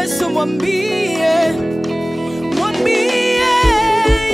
Yesu mwambie, mwambie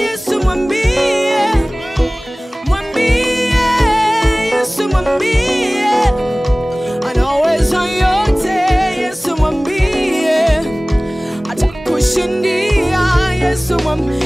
Yesu mwambie, mwambie Yesu mwambie, anaweza yote Yesu mwambie, atakushindia Yesu mwambie.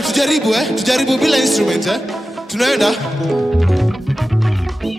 Twende tujaribu eh? tujaribu bila instrument eh? tunaenda.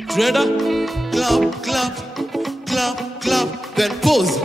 Tunaenda. Clap clap clap clap then pause.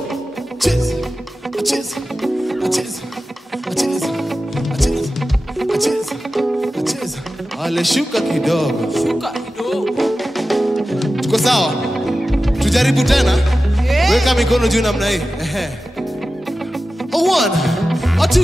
Cheza acheza acheza acheza acheza acheza ale shuka kidogo. Shuka kidogo. tuko sawa? Tujaribu tena. Weka mikono juu namna hii. Ehe. A one, a two,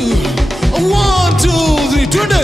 a one, two, three, twende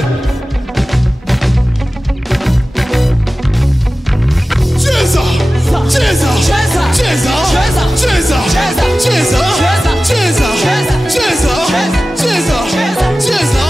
cheza cheza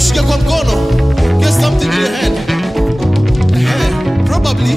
shika kwa mkono. Get something in your hand. Ehe. Probably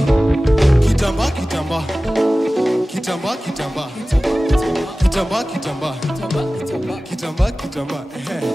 kitambaa. Kitambaa kitambaa. Kitambaa kitambaa. Kitambaa kitambaa. Ehe. Kitambaa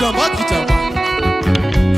kitamba kitamba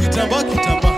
kitamba kitamba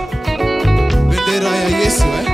bendera ya yesu eh?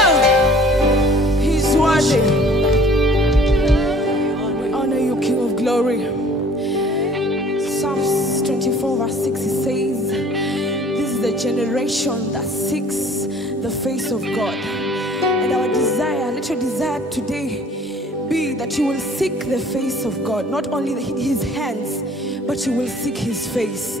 Face.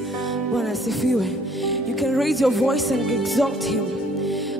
Bwana asifiwe. You can raise your voice and exalt him.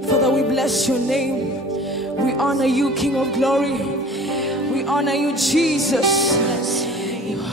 Father, we bless your name. We honor you, King of glory. We honor you, Jesus.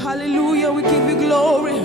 Hallelujah. We give you glory.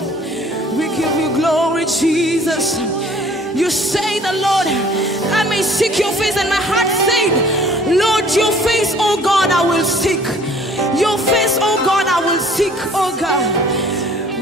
We give you glory, Jesus. You say the Lord, I may seek your face, and my heart said, Lord, your face, oh God, I will seek. Your face, oh God, I will seek, oh God.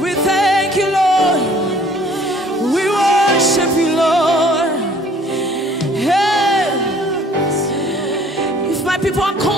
We thank you, Lord. People are called